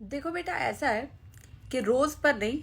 देखो बेटा ऐसा है कि रोज पर नहीं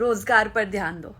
रोज़गार पर ध्यान दो।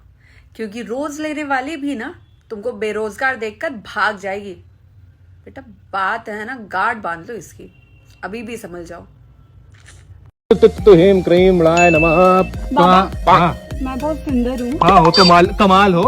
क्योंकि रोज लेने वाली भी ना तुमको बेरोजगार देखकर भाग जाएगी। बेटा बात है ना गार्ड बाँध लो इसकी। अभी भी समझ जाओ। तो हेम क्रीम लाय नमः। हाँ मैं बहुत सुंदर हूँ। हाँ हो कमाल कमाल हो।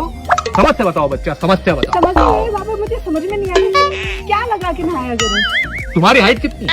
समस्या बताओ बच्चा समस्या बताओ। समझ में नहीं बाबा मुझे समझ में नहीं आता क्या लगा के नहाया करूँ तुम्हारी हाइट कितनी?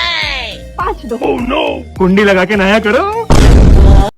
Oh, ਕੁੰਡੀ ਲਗਾ ਕੇ ਨਾਇਆ ਕਰੋ।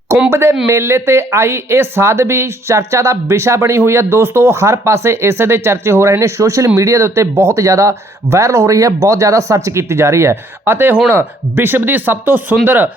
ਕੁੰਭ ਦੇ ਮੇਲੇ ਤੇ ਆਈ ਇਹ ਸਾਧ ਵੀ ਚਰਚਾ ਦਾ ਵਿਸ਼ਾ ਬਣੀ ਹੋਈ ਹੈ। ਦੋਸਤੋ ਹਰ ਪਾਸੇ ਇਸੇ ਦੇ ਚਰਚੇ ਹੋ ਰਹੇ ਨੇ। ਸੋਸ਼ਲ ਮੀਡੀਆ ਦੇ ਉੱਤੇ ਬਹੁਤ ਜ਼ਿਆਦਾ ਵਾਇਰਲ ਹੋ ਰਹੀ ਹੈ ਬਹੁਤ ਜ਼ਿਆਦਾ ਸਰਚ ਕੀਤੀ ਜਾ ਰਹੀ ਹੈ। ਅਤੇ ਹੁਣ ਵਿਸ਼ਵ ਦੀ ਸਭ ਤੋਂ ਸੁੰਦਰ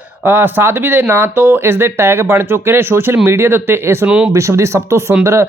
ਸਾਧਵੀ ਦੇ ਨਾਂ ਤੋਂ ਇਸ ਦੇ ਟੈਗ ਬਣ ਚੁੱਕੇ ਨੇ। ਸੋਸ਼ਲ ਮੀਡੀਆ ਦੇ ਉੱਤੇ ਇਸ ਨੂੰ ਵਿਸ਼ਵ ਦੀ ਸਭ ਤੋਂ ਸੁੰਦਰ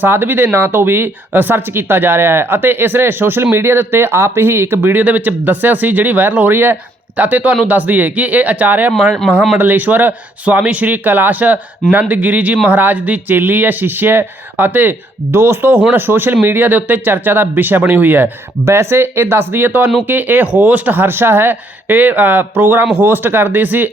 ਸਾਧਵੀ ਦੇ ਨਾਂ ਤੋਂ ਵੀ ਸਰਚ ਕੀਤਾ ਜਾ ਰਿਹਾ ਹੈ। ਅਤੇ ਇਸ ਨੇ ਸੋਸ਼ਲ ਮੀਡੀਆ ਦੇ ਉੱਤੇ ਆਪ ਹੀ ਇੱਕ ਵੀਡੀਓ ਦੇ ਵਿੱਚ ਦੱਸਿਆ ਸੀ ਜਿਹੜੀ ਵਾਇਰਲ ਹੋ ਰਹੀ ਹੈ। ਅਤੇ ਤੁਹਾਨੂੰ ਦੱਸ ਦਈਏ ਕਿ ਇਹ ਆਚਾਰਿਆ ਮਹਾ- ਮਹਾਮੰਡਲੇਸ਼ਵਰ ਸਵਾਮੀ ਸ਼੍ਰੀ ਕੈਲਾਸ਼ ਨੰਦਗਿਰੀ ਜੀ ਮਹਾਰਾਜ ਦੀ ਚੇਲੀ ਹੈ ਸ਼ਿਸ਼ਿਆ ਅਤੇ ਦੋਸਤੋ ਹੁਣ ਸੋਸ਼ਲ ਮੀਡੀਆ ਦੇ ਉੱਤੇ ਚਰਚਾ ਦਾ ਵਿਸ਼ਾ ਬਣੀ ਹੋਈ ਹੈ। ਵੈਸੇ ਇਹ ਦੱਸ ਦਈਏ ਤੁਹਾਨੂੰ ਕਿ ਇਹ ਹੋਸਟ ਹਰਸ਼ਾ ਹੈ, ਇਹ ਪ੍ਰੋਗਰਾਮ ਹੋਸਟ ਕਰਦੀ ਸੀ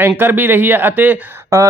ਐਂਕਰ ਵੀ ਰਹੀ ਹੈ ਅਤੇ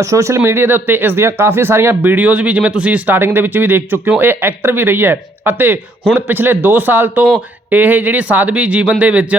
ਸੋਸ਼ਲ ਮੀਡੀਆ ਦੇ ਉੱਤੇ ਇਸ ਦੀਆਂ ਕਾਫੀ ਸਾਰੀਆਂ ਵੀਡੀਓਜ਼ ਵੀ ਜਿਵੇਂ ਤੁਸੀਂ ਸਟਾਰਟਿੰਗ ਦੇ ਵਿੱਚ ਵੀ ਦੇਖ ਚੁੱਕੇ ਹੋ, ਇਹ ਐਕਟਰ ਵੀ ਰਹੀ ਹੈ ਅਤੇ ਹੁਣ ਪਿਛਲੇ 2 ਸਾਲ ਤੋਂ ਇਹ ਜਿਹੜੀ ਸਾਧਵੀ ਜੀਵਨ ਦੇ ਵਿੱਚ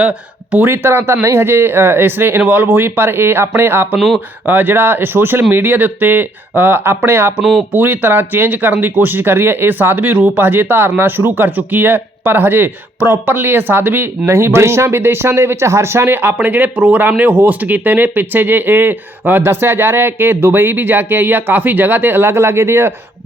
ਪੂਰੀ ਤਰ੍ਹਾਂ ਤਾਂ ਨਹੀਂ ਹਜੇ ਇਸ ਨੇ ਇਨਵੋਲਵ ਹੋਈ, ਪਰ ਇਹ ਆਪਣੇ ਆਪ ਨੂੰ ਜਿਹੜਾ ਸੋਸ਼ਲ ਮੀਡੀਆ ਦੇ ਉੱਤੇ ਆਪਣੇ ਆਪ ਨੂੰ ਪੂਰੀ ਤਰ੍ਹਾਂ ਚੇਂਜ ਕਰਨ ਦੀ ਕੋਸ਼ਿਸ਼ ਕਰ ਰਹੀ ਹੈ, ਇਹ ਸਾਧਵੀ ਰੂਪ ਹਜੇ ਧਾਰਨਾ ਸ਼ੁਰੂ ਕਰ ਚੁੱਕੀ ਹੈ। ਪਰ ਹਜੇ ਪ੍ਰੋਪਰਲੀ ਇਹ ਸਾਧਵੀ ਨਹੀਂ ਬਣੀ। ਦੇਸ਼ਾਂ ਵਿਦੇਸ਼ਾਂ ਦੇ ਵਿੱਚ ਹਰਸ਼ਾ ਨੇ ਆਪਣੇ ਜਿਹੜੇ ਪ੍ਰੋਗਰਾਮ ਨੇ ਹੋਸਟ ਕੀਤੇ ਨੇ। ਪਿੱਛੇ ਜੇ ਇਹ ਦੱਸਿਆ ਜਾ ਰਿਹਾ ਹੈ ਕਿ ਦੁਬਈ ਵੀ ਜਾ ਕੇ ਆਈ ਆ। ਕਾਫੀ ਜਗ੍ਹਾ ਤੇ ਅਲੱਗ-ਅਲੱਗ ਇਹਦੇ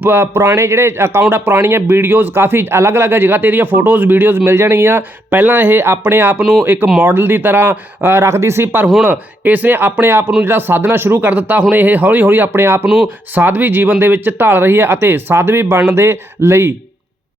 ਪ- ਪੁਰਾਣੇ ਜਿਹੜੇ ਅਕਾਊਂਟ ਆ, ਪੁਰਾਣੀਆਂ ਵੀਡੀਓਜ਼ ਕਾਫੀ ਅਲੱਗ-ਅਲੱਗ ਜਗ੍ਹਾ ਤੇ ਇਹਦੀਆਂ ਫੋਟੋਜ਼ ਵੀਡੀਓਜ਼ ਮਿਲ ਜਾਣਗੀਆਂ। ਪਹਿਲਾਂ ਇਹ ਆਪਣੇ ਆਪ ਨੂੰ ਇੱਕ ਮਾਡਲ ਦੀ ਤਰ੍ਹਾਂ ਰੱਖਦੀ ਸੀ, ਪਰ ਹੁਣ ਇਸ ਨੇ ਆਪਣੇ ਆਪ ਨੂੰ ਜਿਹੜਾ ਸਾਧਨਾ ਸ਼ੁਰੂ ਕਰ ਦਿੱਤਾ। ਹੁਣ ਇਹ ਹੌਲੀ-ਹੌਲੀ ਆਪਣੇ ਆਪ ਨੂੰ ਸਾਧਵੀ ਜੀਵਨ ਦੇ ਵਿੱਚ ਢਾਲ ਰਹੀ ਹੈ ਅਤੇ ਸਾਧਵੀ ਬਣਨ ਦੇ ਲਈ